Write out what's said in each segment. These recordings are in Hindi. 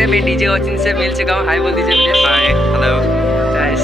लगता है मैं डीजे वॉचिंग से मिल चुका हूँ हाय बोल दीजिए प्लीज़ हाय हेलो गाइस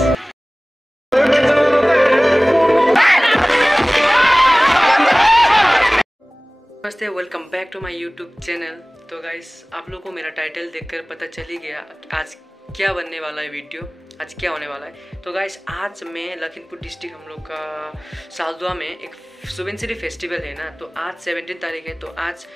नमस्ते welcome back to my YouTube channel तो गाइस आप लोगों को मेरा टाइटल देखकर पता चल ही गया आज क्या बनने वाला है वीडियो आज क्या होने वाला है। तो गाइस आज मैं लखीमपुर डिस्ट्रिक्ट हम लोग का सालदुआ में एक सुबेंसरी फेस्टिवल है ना तो आज सेवनटीन तारीख है तो आज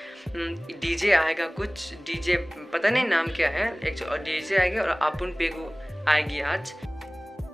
डीजे आएगा कुछ, डीजे, पता नहीं नाम क्या है, एक डीजे आएगा और अपुन पेगू आएगी आज।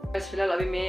बस फ़िलहाल अभी मैं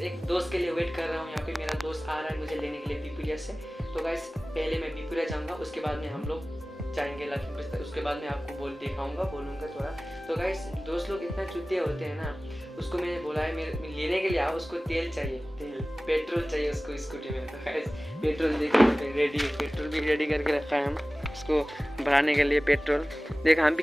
एक दोस्त के लिए वेट कर रहा हूँ, यहाँ पे मेरा दोस्त आ रहा है मुझे लेने के लिए बीपुरिया से। तो गाइस पहले मैं बीपुरिया जाऊँगा, उसके बाद में हम लोग जाएँगे लखीमपुर तक उसके बाद मैं आपको बोल, दिखाऊँगा, बोलूँगा थोड़ा। तो गाइस दोस्त लोग इतना चुतिया होते हैं ना, उसको मैंने बोला है, मेरे, लेने के लिए आओ, उसको तेल चाहिए, तेल। पेट्रोल चाहिए उसको स्कूटी में तो गाइस पेट्रोल देखिए रेडी पेट्रोल भी रेडी करके रखा है हम, उसको भराने के लिए पेट्रोल। देख, हम भी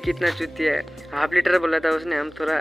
कितना चुतिया है। हाफ़ लीटर बोला था उसने, हम थोड़ा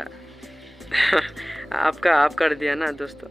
आपका, आप कर दिया ना, दोस्तों।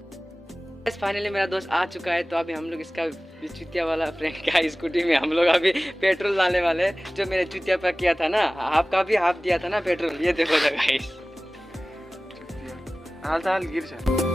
बस फाइनली मेरा दोस्त आ चुका है तो अभी हम लोग इसका चुतिया वाला फ्रेंड का स्कूटी में, हम लोग अभी पेट्रोल डालने वाले जो मेरे चुतिया पर किया था ना, आपका भी हाफ़ दिया था ना पेट्रोल, ये देखो गाइस हाल हाल गिर जा।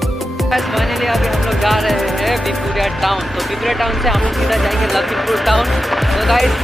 बस फाइनली अभी हम लोग जा रहे हैं बिपुरिया टाउन तो बिपुरिया टाउन से हम लोग सीधा जाएँगे लखीमपुर टाउन तो गाइस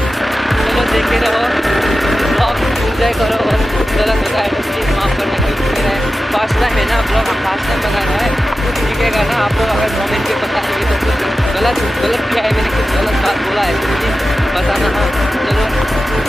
चलो देखते रहो. ब्लॉग एंजॉय करो और गलत होता है तो प्लीज़ माफ़ करना क्योंकि मेरा टाइम है ना ब्लॉग हम फ़र्स्ट टाइम बना रहा है. कुछ दिखेगा ना आप लोग अगर कमेंट के पता लगे तो कुछ गलत गलत किया है मैंने, कुछ गलत बात बोला है तो प्लीज़ बताना हाँ चलो,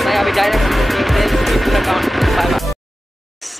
मैं अभी डायरेक्ट देखते हैं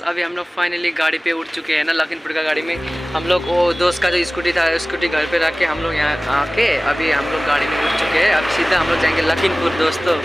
अभी हम लोग फाइनली गाड़ी पे उठ चुके हैं ना लखनपुर का गाड़ी में। हम लोग, वो दोस्त का जो स्कूटी था स्कूटी घर पे रख के हम लोग यहाँ आके अभी हम लोग गाड़ी में उठ चुके हैं। अब सीधा हम लोग जाएँगे लखीमपुर, दोस्तों।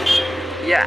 या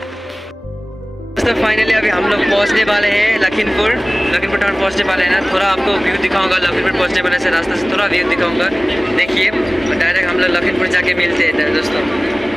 दोस्तों फाइनली अभी हम लोग पहुँचने वाले हैं लखीमपुर। लखीमपुर टाउन पहुँचने वाले हैं ना, थोड़ा आपको व्यू दिखाऊँगा। लखीमपुर पहुँचने वाले से रास्ते से थोड़ा व्यू दिखाऊँगा। देखिए डायरेक्ट हम लोग लखीमपुर जाके मिलते हैं दोस्तों।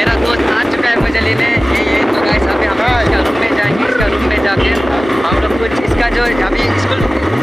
मेरा दोस्त आ चुका है मुझे लेने ये ये तो गाइस अभी हम इसका रूम में जाएँगे इसका रूम में जाके हम लोग कुछ इसका जो अभी स्कूल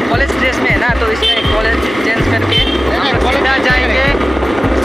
कॉलेज ड्रेस में है ना तो इसका कॉलेज चेंज करके हम सीधा जाएँगे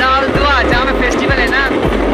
साल दुआ जहाँ में फेस्टिवल है ना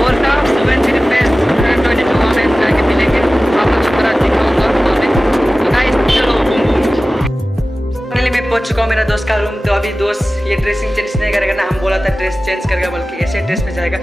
और का सुबह सिर्फ़ फेस्ट ट्वेंटी टू वहाँ में जाके मिलेंगे। आप लोग पूरा दिखाऊँगा तो गाइस चलो। फाइनली मैं पहुँच चुका हूँ मेरा दोस्त का रूम तो अभी दोस्त ये ड्रेसिंग चेंज नहीं करेगा ना हम बोला था ड्रेस चेंज करेगा बल्कि ऐसे ड्रेस में जाएगा।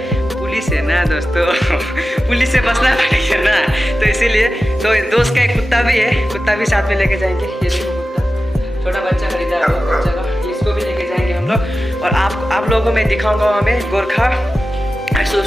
पुलिस है ना दोस्तों? पुलिस से बचना पड़ेगा ना। तो इसीलिए तो दोस्त का एक कुत्ता भी है, कुत्ता भी साथ में लेके जाएँगे। ये देखो कुत्ता। छोटा बच्चा खरीदा है बच्चा का। इसको भी लेके जाएँगे हम लोग। और आप आप लोगों मैं दिखाऊँगा वहाँ में Gorkha.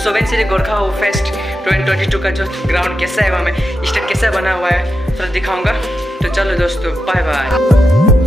Soven city Gorkha fest twenty twenty two का जो ग्राउंड कैसा है वहाँ में स्टेट कैसा बना हुआ है, थोड़ा दिखाऊँगा। तो चलो दोस्तों बाय बाय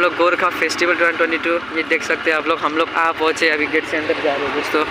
लोग गोरखा फेस्टिवल 2022 ये देख सकते हैं आप लोग, हम लोग आ पहुँचे अभी गेट से अंदर जा रहे हैं दोस्तों।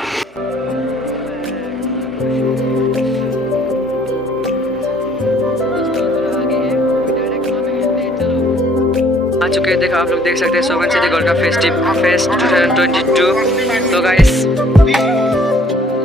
चुके हैं, देखो आप लोग देख सकते हैं सोगन सिटी गोरखा फेस्टिव फेस्ट 2022 तो गाइस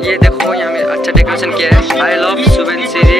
ये देखो, यहाँ अच्छा डेकोरेशन किया है। I love Suben city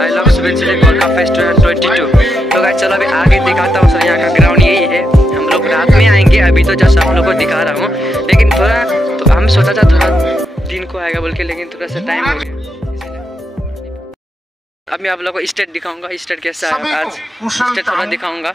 I love Suben city Gorkha fest 2022 तो गाइस चलो अभी आगे दिखाता हूँ सर यहाँ का ग्राउंड यही है। हम लोग रात में आएँगे अभी तो जस्ट आप लोगों को दिखा रहा हूँ। लेकिन थोड़ा तो हम सोचा था थोड़ा दिन को आएगा बोल के लेकिन थोड़ा सा टाइम हो गया। अब मैं आप लोगों को स्टेट दिखाऊँगा स्टेट कैसा है। आज स्टेट थोड़ा दिखाऊँगा।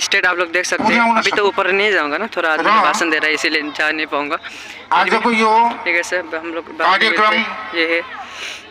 स्टेट आप लोग देख सकते हैं। अभी तो ऊपर नहीं जाऊँगा ना थोड़ा आदमी भाषण दे रहा है इसीलिए जा नहीं पाऊँगा। है। हम लोग। ये है।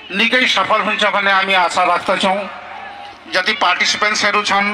निकै सफल हुन्छ भन्ने आशा राख्दछौँ। जति पार्टिसिपेन्ट्सहरू छन्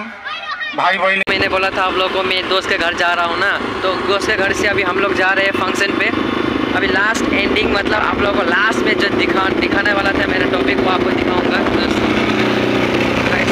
भाइ बहिनी मैंने बोला था आप लोगों को मैं दोस्त के घर जा रहा हूँ ना तो दोस्त के घर से अभी हम लोग जा रहे हैं फ़ंक्शन पे। अभी लास्ट एंडिंग मतलब आप लोगों को लास्ट में जो दिखा, दिखाने वाला था मेरे टॉपिक को आपको दिखाऊँगा।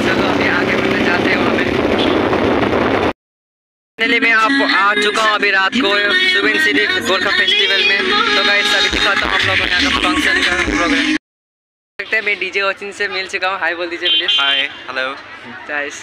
चलो फाइनली मैं आप आ चुका हूँ अभी रात को सुबिन सिटी गोरखा फेस्टिवल में। तो गाइस अभी दिखाता हूँ आप लोगों को यहाँ मैं डीजे वॉचिंग से मिल चुका हूँ। हाय बोल दीजिए प्लीज़ हाय हेलो गाइस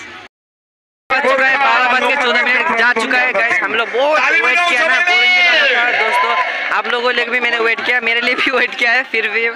चुका है बारह बज के चौदह मिनट जा चुका है गाइस हम लोग बहुत वेट किया ना बोरिंग भी लगा दोस्तों। लेकर भी मैंने वेट किया मेरे लिए भी वेट किया है फिर भी।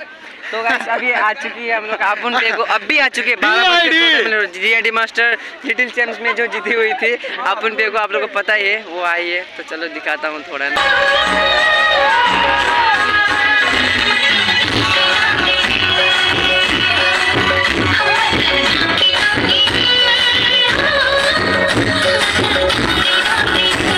तो गाइस अभी आ चुकी है हम लोग अपन पे को अब भी आ चुकी है बारह G I D master little champs में जो जीती हुई थी अपन पे को आप लोगों को पता ही है वो आई है। तो चलो दिखाता हूँ थोड़ा ना।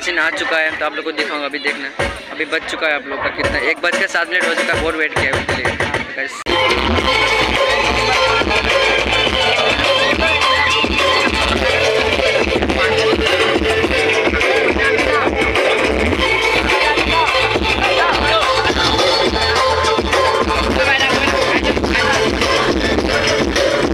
अच्छी आ चुका है तो आप लोग को दिखाऊँगा, अभी देखना। अभी बच चुका है आप लोग का कितना। एक बज के सात मिनट हो चुका है बहुत वेट किया है उसके लिए।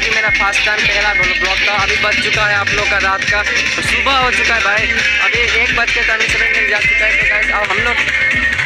माफ़ कि मेरा फ़र्स्ट टाइम पहला ब्लॉग था। अभी बज चुका है आप लोग का रात का। सुबह हो चुका है भाई। अभी एक बज के टाइम सेवन मिनट जा चुका है। तो गाइस अब हम लोग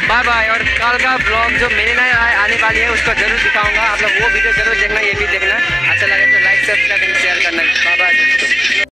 बाय बाय और कल का ब्लॉग जो मेरे आए- आने वाली है, उसको ज़रूर दिखाऊँगा। आप लोग वो वीडियो ज़रूर देखना, ये भी देखना। अच्छा लगे तो लाइक सब्सक्राइब एंड शेयर करना। Bye bye